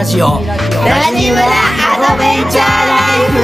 ラジオ。ラジムラアドベンチャーライフ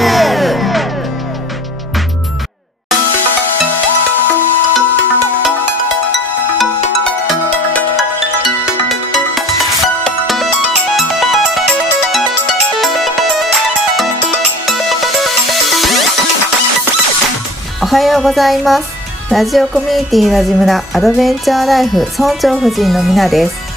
おはようございますラジオコミュニティラジムラアドベンチャーライフ村長夫人のみなです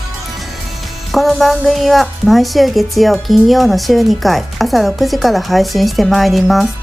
この番組は毎週月曜金曜の週2回朝6時から配信してまいります。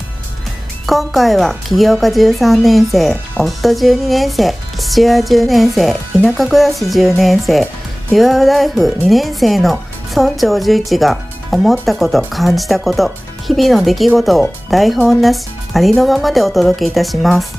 今回は起業家13年生夫12年生父親10年生田舎暮らし10年生デュアルライフ2年生の村長11が思ったこと感じたこと日々の出来事を台本なしありのままでお届けいたします。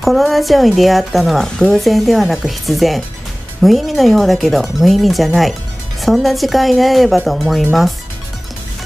このラジオに出会ったのは偶然ではなく必然。無意味のようだけど無意味じゃない。そんな時間になれればと思います。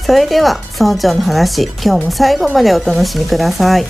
それでは村長の話今日も最後までお楽しみください。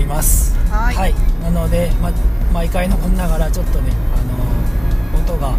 ります。はい。なので、ま、毎回残りながらちょっとねあの音が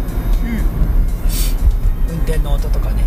運転の音とかね。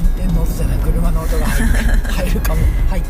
運転の音じゃない車の音が入って 入るかもはい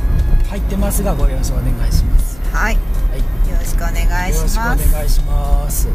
入ってますがご了承お願いします。はい。よはい。ろしくお願いよろしくおします願いします。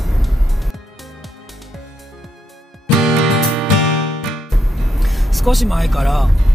少し前から、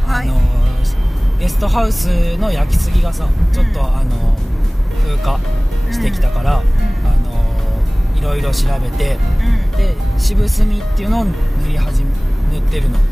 はい。あのゲストハウスの焼きすぎがさちょっと、あの風化してきたから、あのいろいろ調べてうん。で渋墨っていうのを塗り始め塗ってるの。うん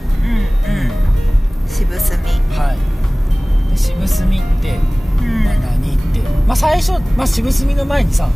うん。渋墨はい。で渋墨って、うん。まあ、何って、まあ、最初、まあ、渋墨の前にさうん。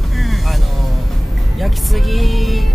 あの焼きすぎ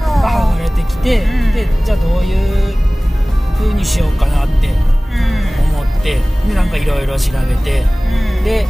が剥がれてきて、うん。でじゃあどういう風にしようかなってうん。思ってでなんかいろいろ調べてうん。で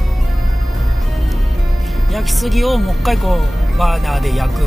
焼きすぎをもう一回こうバーナーで焼く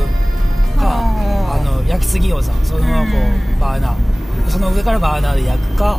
かあの焼きすぎをさそのままこうバーナー。その上からバーナーで焼くか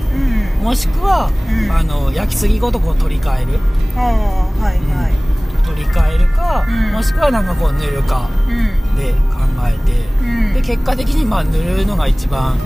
うん。もしくは、うん。あの焼きすぎごとこう取り替える。ああはいはい。取り替えるか、うん。もしくはなんかこう塗るかうん。で考えて、うん。で結果的にまあ塗るのが一番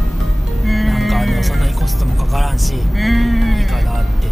なんかあのそんなにコストもかからんし、うん。いいかなって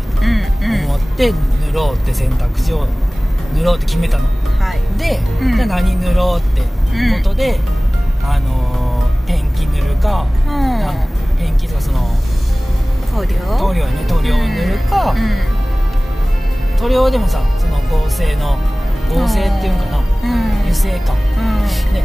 思って塗ろうって選択肢を塗ろうって決めたの。はい。で、うん。じゃあ何塗ろうってことで、あのーペンキ塗るか、なんかペンキとかその塗料？塗料やね塗料を塗るか、うん。塗料でもさその合成の合成っていうんかな、うん。油性か。うん。で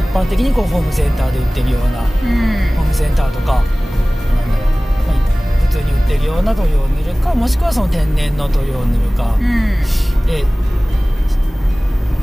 一般的にこうホームセンターで売ってるようなうん。ホームセンターとかってるような塗料を塗るかもしくはその天然の塗料を塗るか、うん。で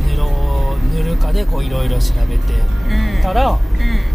塗ろう塗るかでこういろいろ調べてうんたらうん。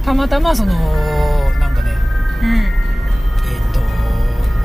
たまたまそのなんかねうん。え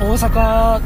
っ、と大阪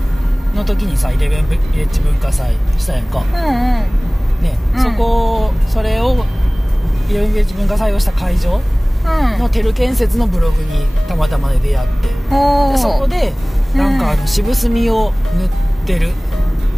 の時にさイレブンビレッジ文化祭したやんか。うんね、うん。そこそれをイレブンビレッジ文化祭をした会場うん。のテル建設のブログにたまたまで出会ってでそこでなんかあの渋墨を塗ってる、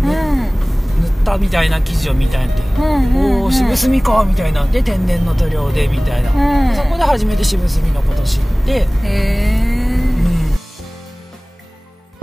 うん。塗ったみたいな記事を見たんやって、うんうんおお渋墨かみたいな。で天然の塗料でみたいな、うん。そこで初めて渋墨のこと知って、へえ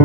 う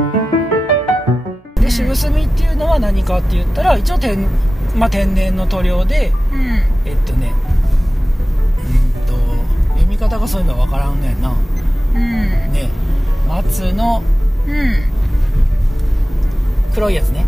ん、で渋墨っていうのは何かって言ったら一応天,、まあ、天然の塗料でうん。えっとねうんと読み方がそういえばわからんねんな。うん。ね松のうん。黒いやつね。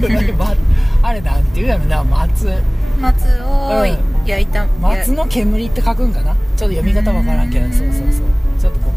黒い、ま、あれなんていうやろな松。松をうん。焼いた。松の煙って書くんかな？ちょっと読み方わからんけどそうそうそう。ちょっとこ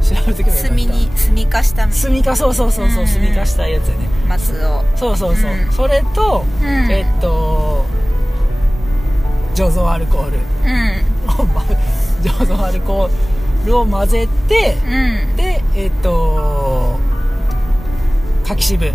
う調べてくれ炭に炭化した炭化そうそうそうそううん。炭化したやつやね。松を。そうそうそう、うん。それと、うん。えっと醸造アルコール。うん。醸造アルコールを混ぜてうん。でえっと柿渋。うん。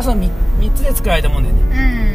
その 3, 3つで作られたもんだよね、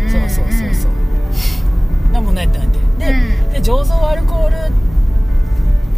うんそうそうそうそう。なもんないってないんで。で,、うん。で醸造アルコール。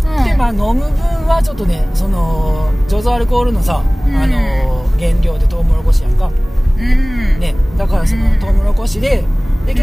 うん。で、まあ、飲む分はちょっとねその醸造アルコールのさ、うん。あの原料でトウモロコシやんか、うん。ね、だからそのうん。トウモロコシでで、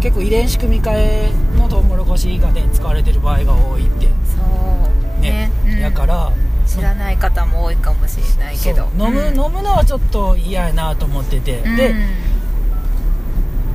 結構遺伝子組み換えのトウモロコシがね使われてる場合が多いって。そう。ね。うんだから知らない方も多いかもしれないけど。飲む、うん。飲むのはちょっと嫌やなと思ってて、で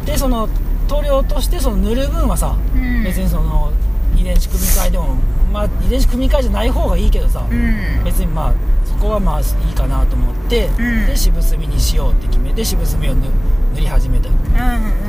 でその塗料としてその塗る分はさ、うん。別にその遺伝子組み換えでもまあ遺伝子組み換えじゃない方がいいけどさ、うん。別にまあそこはまあいいかなと思って、うん。で渋炭にしようって決めて渋炭を塗塗り始めた、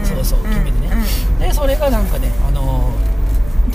そうそう決めてね、でそれがなんかねあのー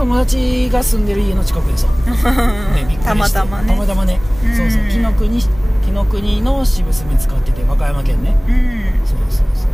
友達が住んでる家の近くでさ、う んね、たまたまね。たまたまね、うん。そうそう。紀ノ国紀ノ国の渋炭使ってて和歌山県ね。うん。そうそうそう。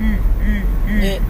うんうんうん。で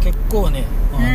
結構ね、あのー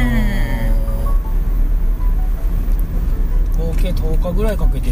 合計10日ぐらいかけて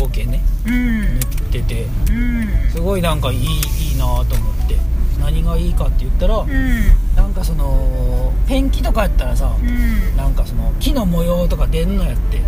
合計ねうん。塗っててうん。すごいなんかいいいいなと思って何がいいかって言ったら、うん。なんかそのペンキとかやったらさ、うん。なんかその木の模様とか出んのやって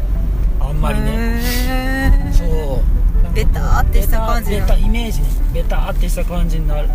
あんまりね。ねそう。ベターってした感じベタイメージね。ベターってした感じにななっ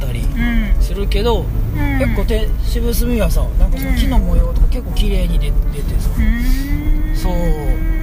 たりうん。するけど、うん。結構手渋炭はさなんかその木の模様とか結構綺麗に出出てさ、うん。そう。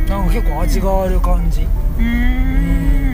なんか結構味がある感じ。うん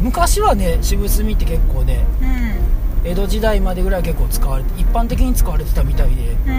昔はね渋炭って結構ねうん。江戸時代までぐらい結構使われて一般的に使われてたみたいでうん。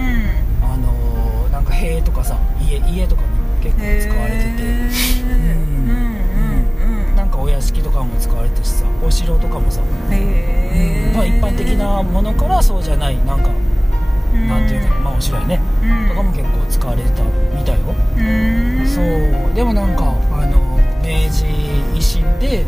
あのーなんか塀とかさ家家とかに結構使われててうんうんうんなんかお屋敷とかも使われてるしさお城とかもさ、まあ、一般的なものからそうじゃないなんかなんていうか、まあお城やね、うん。とかも結構使われてたみたいよ、うん。そう。でもなんかあの明治維新で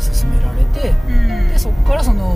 うん欧米化が進められて、うん。でそこからその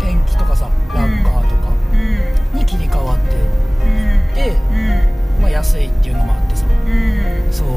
ペンキとかさラッカーとかうん。に切り替わってうん。で、うん。まあ、安いっていうのもあってさ。うん。そう。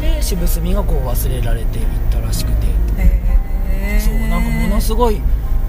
で渋炭がこう忘れられていったらしくて。へー。そうなんかものすごい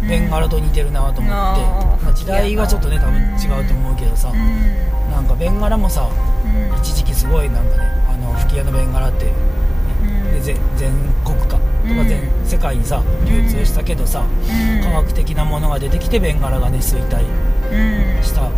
ベンガラと似てるなと思って、まあ時代がちょっとね多分違うと思うけどさ、うん。なんかベンガラもさうん。一時期すごいなんかねあの吹き矢のベンガラって、うん。で全全国かとかうん。全世界にさ流通したけどさ、うん。科学的なものが出てきてベンガラがね衰退うん。した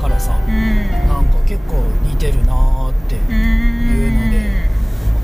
からさ、うん。なんか結構似てるなーって、うんいうので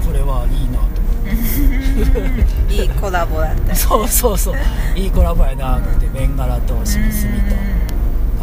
これはいいなと思って。いいコラボだった。よ そうそうそう。いいコラボやなってベンガラと渋炭と。なん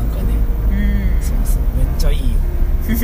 かね。うん。そうそう。めっちゃいいよ。う ん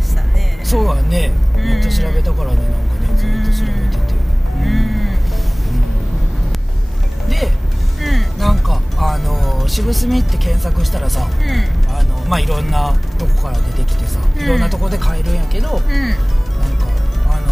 ましたね。うんそうやね。うん。めっちゃ調べたからねなんかねずっと調べてて。うん。うん。でうん。なんかあの渋炭って検索したらさうん。あのまあいろんなとこから出てきてさうん。いろんなとこで買えるんやけど、うん。なんかあの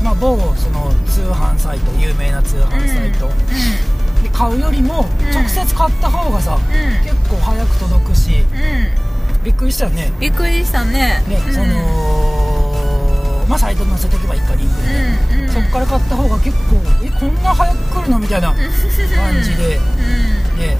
ーまあ某その通販サイト有名な通販サイト。で買うよりもん。直接買った方がさ、うん。結構早く届くしうんびっくりしたよね。びっくりしたね。ね、うん。そのまあサイト載せとけばいいかリンクで、うんうん。そっから買った方が結構えこんな早く来るのみたいな感じで、で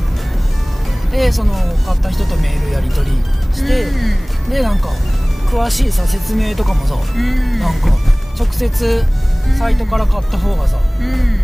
でその買った人とメールやり取りして、でなんか詳しいさ説明とかもさ、うん。うんなんか直接サイトから買った方がさうん。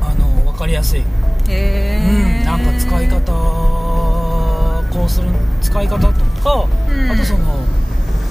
あの分かりやすい、へうん、えなんか使い方こうする使い方とか、うん。あとその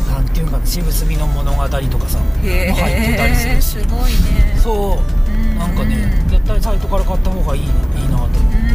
なんていうかな渋墨の物語とかさ入ってたりするし。すごいね。そう。うん。なんかね絶対サイトから買った方がいいないいなと思ううん。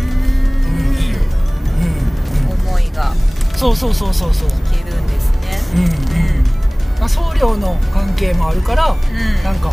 うんいいよ。うん、うん、思いが。そうそうそうそうそう。いけるんですね。うんうん。まあ、送料の関係もあるからうん。なんか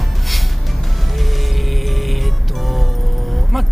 えー、っとまあ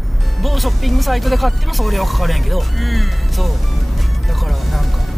某ショッピングサイトで買っても送料はかかるんやけど。うん。そう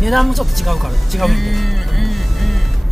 値段もちょっと違うから違うん。やけ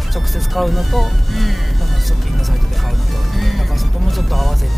ど直接買うのとそのショッピングサイトで買うのと、ん。だからそこもちょっと合わせて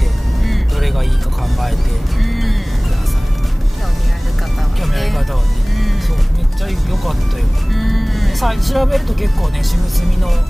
どれがいいか考えてください。興味ある方はね。興味ある方はね、うん。そうめっちゃ良かったよ。うん。でさ調べると結構ね渋墨の塗っ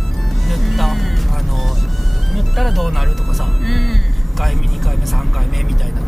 た、うん。あの塗ったらどうなるとかさ。うん。1回目2回目3回目みたいな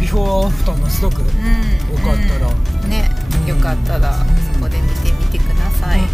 ビフォーアフターのストック、うん。うんよかったら。うん。ね。うん。よかったらんそこで見てみてください。うん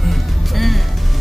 そう、ビ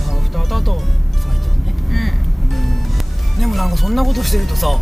フォーアフターとあとサイトでね、うん。うん、でもなんかそんなことしてるとさうん。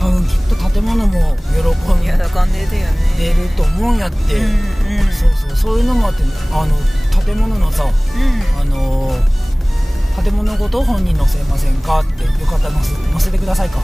多分きっと建物も喜んで喜んでるよね。ると思うんやって、うんうん。そうそう。そういうのもあってあの建物のさうん。あのー建物ごと本に載せませんかってよかったら載せてくださいか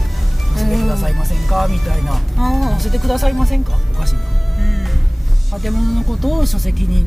載せてくださいませんか？みたいな。あ載せてくださいませんか？おかしいな。建物のことを書籍に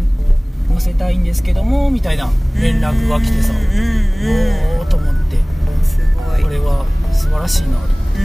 載せたいんですけどもみたいな連絡が来てさ。うんうんおおと思って。すごい。これは素晴らしいな。い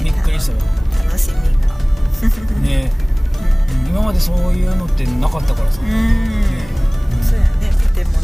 いね。びっくりしたよ。楽しみが。ね。うん。今までそういうのってなかったからさ、うん。ね。そうやね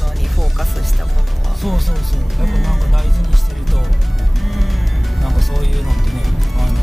建物にフォーカスしたものは。そうそうそう。やっぱなんか大事にしてるとなんかそういうのってねあの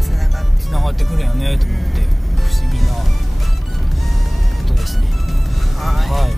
つながってつながってくるよねと思って。不思議なことですね。ははい。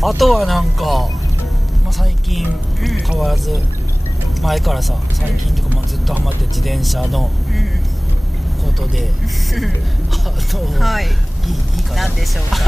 あとはなんか、まあ、最近変わらず前からさ最近とかまあずっとハマってる自転車のいうんことで。あの、はい。いいいいかな。何でしょうか。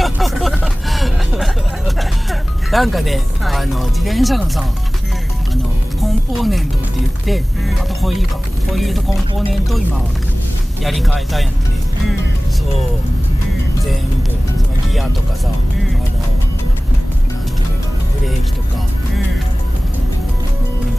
なんかね、はい。あの自転車のさあのコンポーネントって言って、ん。あとホイールか。ホイールとコンポーネントを今やり替えたんやって。ねうん。そう。うん。全部。そのギアとかさ、あのなんていうかブレーキとか。うん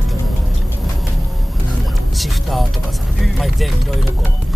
となんだろうシフターとかさ、うん。まあ、全部いろいろこう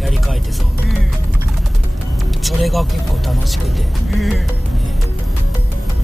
やり替えてさそれが結構楽しくて、ねうん。うん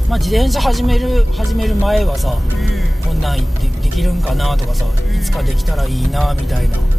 まあ、自転車始める始める前はさこんなんでできるんかなとかさん。いつかできたらいいなみたいな思っ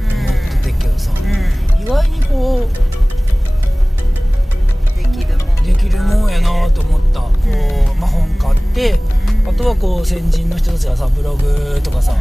ててっけどさ。うん。意外にこできるもんうできるもんやなと思った。こう、まあ、本買ってあとはこう先人の人たちがさブログとかさ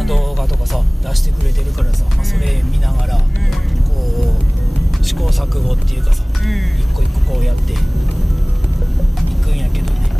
うん。動画とかさ出してくれてるからさ、まあ、それ見ながらこう試行錯誤っていうかさうん。一個一個こうやっていくんやけどね。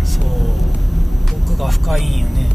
うん。そう奥が深いんよね。ね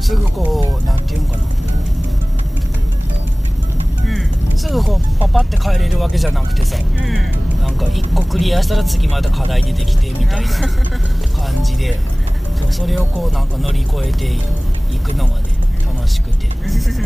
すぐこうなんていうんかな。すぐこうパパって帰れるわけじゃなくてさなんか1個クリアしたら次また課題出てきてみたいな感じでそうそれをこうなんか乗り越えていくのがね楽しくて。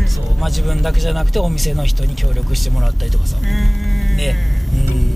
そう。まあ自分だけじゃなくてお店の人に協力してもらったりとかさ。ね。うん。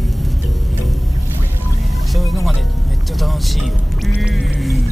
そういうのがねめっちゃ楽しいよ。うん。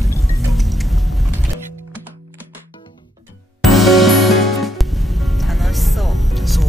楽しそう。そう。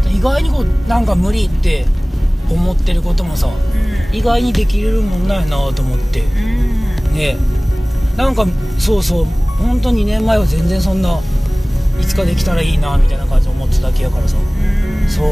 あと意外にこうなんか無理って思ってることもさ意外にできるもんなんやなと思って。ね。なんかそうそう。本当2年前は全然そんないつかできたらいいなみたいな感じで思ってただけやからさ。そう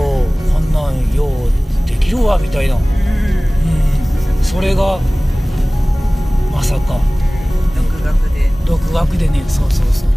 こんなんようできるわみたいな。うん。それがまさか。独学で。独学でね。そうそうそう。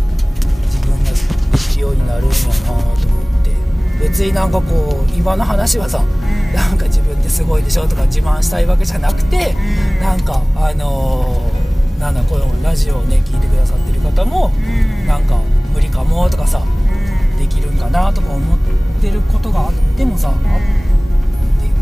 自分ができるようになるんやなと思って。別になんかこう今の話はさ、ん。なんか自分ですごいでしょとか自慢したいわけじゃなくて、うん。なんかあのーなんだこのラジオをね聞いてくださってる方も、うん。なんか無理かもとかさうん。できるんかなとか思ってることがあってもさ、あ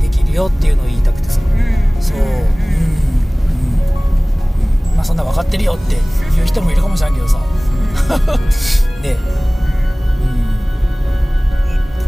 でできるよっていうのを言いたくてさ、うん。そう、うん。うん。うん。まあそんな分かってるよっていう人もいるかもしれんけどさ。ね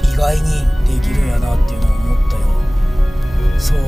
うん。意外にできるんやなっていうのを思ったよ。そう。うん。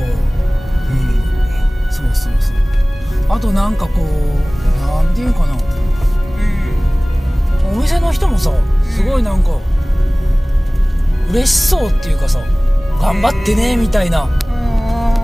そうそうそう。あとなんかこうなんていうかなお店の人もさすごいなんか嬉しそうっていうかさ頑張ってねみたいな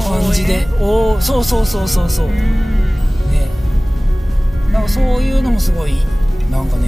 感じで。おおそうそうそうそうそう。ね。なんかそういうのもすごいなんかね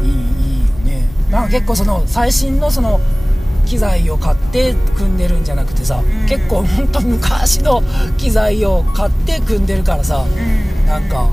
いいいいよね。なんか結構その最新のその機材を買って組んでるんじゃなくてさ、ん。結構ほんと昔の機材を買って組んでるからさ、なんか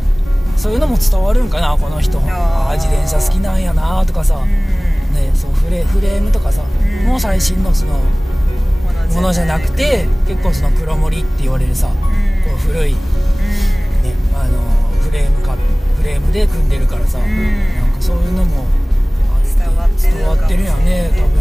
そういうのも伝わるんかなこの人。あー。あー自転車好きなんやなとかさ、ね、そうフレフレームとかさ、ん。もう最新のそのものじゃなくて結構その黒森って言われるさ、こう古い、ね、あのフレームかフレームで組んでるからさ、ん。なんかそういうのもあって伝わってる伝わってるやね多分。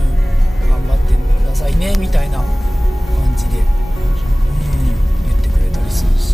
頑張ってくださいねみたいな感じで、うん、言ってくれたりするし、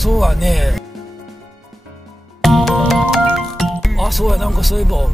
そうやね。あそうやなんかそういえば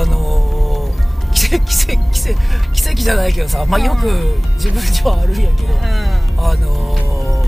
あのー、奇跡奇跡奇跡奇跡じゃないけどさまあよく自分にはあるんやけど、あの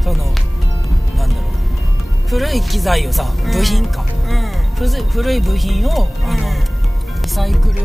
ー、そのなんだろう。古い機材をさ部品か、古い古い部品をあのリサイクル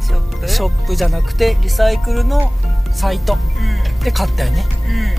ショップ？ショップじゃなくてリサイクルのサイト。うん。で買ったよね。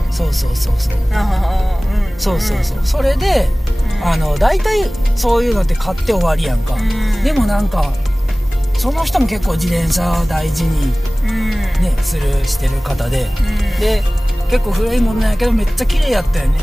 うん。そうそうそうそう。うん。そうそうそう。それで、あの大体そういうのって買って終わりやんか、ん。でもなんかその人も結構自転車大事にうん。ねするしてる方で、うん。で結構古いものやけどめっちゃ綺麗やったよね、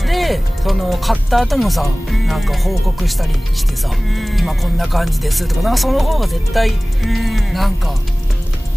うん。でその買った後もさ、なんか報告したりしてさ、ん。今こんな感じですとかなんかその方が絶対うん。なんか、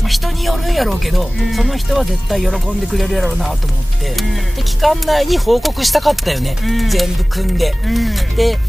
まあ、人によるんやろうけど、ん。その人は絶対喜んでくれるやろうなと思って、ん。で期間内に報告したかったよね、うん。全部組んで、うん。で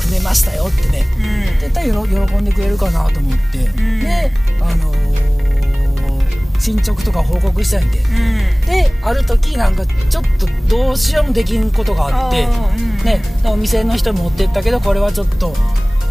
組めましたよってね。うん。絶対喜んでくれるかなと思って、ん。であのー進捗とか報告したんやて、うん。である時なんかちょっとどうしようもできんことがあって。ね、お店の人に持ってったけどこれはちょっと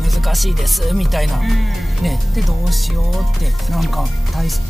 難しいですみたいな、ね、でどうしようってなんか大す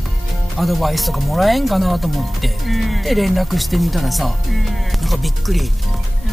アドバイスとかもらえんかなと思って、ん。で連絡してみたらさなんかびっくり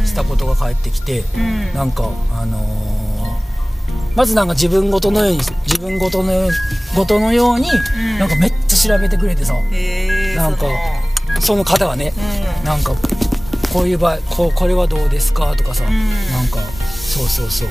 したことが返ってきて、ん。なんかあのーまずなんか自分ごとのように自分ごとのごとのように、ん。なんかめっちゃ調べてくれてさ、なんかその方がね、うん。なんかこういう場合こうこれはどうですかとかさ、ん。なんかそうそうそう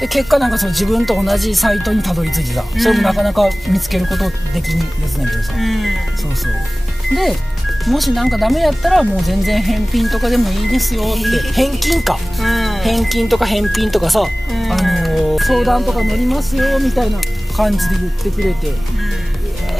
で結果なんかその自分と同じサイトにたどり着いてさ、それもなかなか見つけることできんですねんけどさ、うん。そうそう。でもしなんかダメやったらもう全然返品とかでもいいですよって。返金か。うん。返金とか返品とかさ、ん。あのー相談とか乗りますよみたいな感じで言ってくれて、え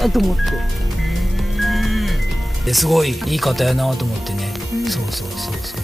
えと思って。ですごいいい方やなと思ってね、そうそうそうそう、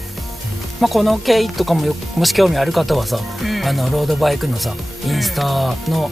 まあ、この経緯とかもよもし興味ある方はさ、ん。あのロードバイクのさインスタの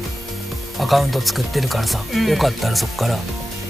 アカウント作ってるからさ、ん。よかったらそこから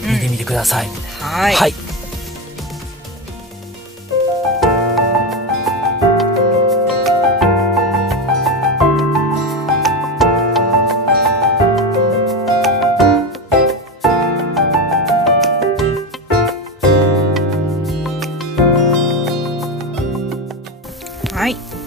見てみてください、はい。はい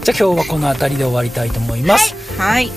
じゃあ今日はこの辺りで終わりたいと思います、はい。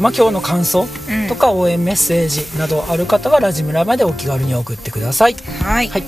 まあ、今日の感想うん。とか応援メッセージなどある方はラジムラまでお気軽に送ってください。はい。はい。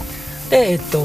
でえっと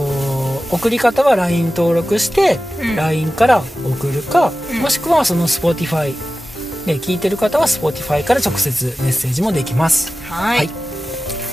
送り方は LINE 登録して、うん。LINE から送るか、うん。もしくはその Spotify ね聞いてる方は Spotify から直接メッセージもできます。はい。はい。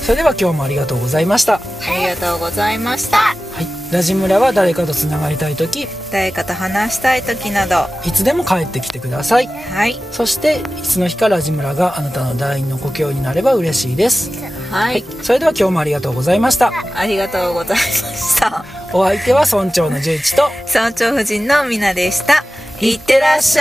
それでは今日もありがとうございました。はありがとうございました。いラジムラは誰かとつながりたい時誰かと話したい時など。いつでも帰ってきてください。はい。そしていつの日かラジムラがあなたの第二の故郷になれば嬉しいです。はい、それでは今日もありがとうございました。ありがとうございました。お相手は村長の十一と村長夫人のみなでした。いってらっし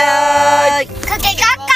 ゃい。かけがっか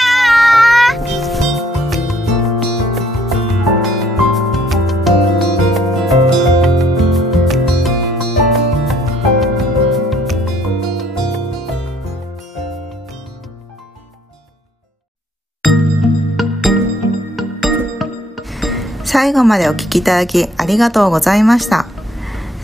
最後までお聞きいただきありがとうございました。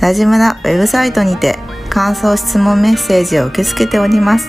ラジムラウェブサイトにて感想質問メッセージを受け付けております。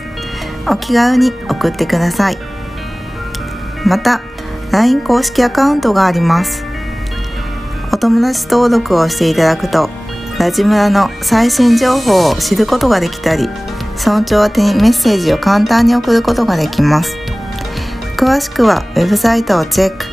お気軽に送ってください。また LINE 公式アカウントがあります。お友達登録をしていただくとラジムラの最新情報を知ることができたり村長宛にメッセージを簡単に送ることができます。詳しくはウェブサイトをチェック。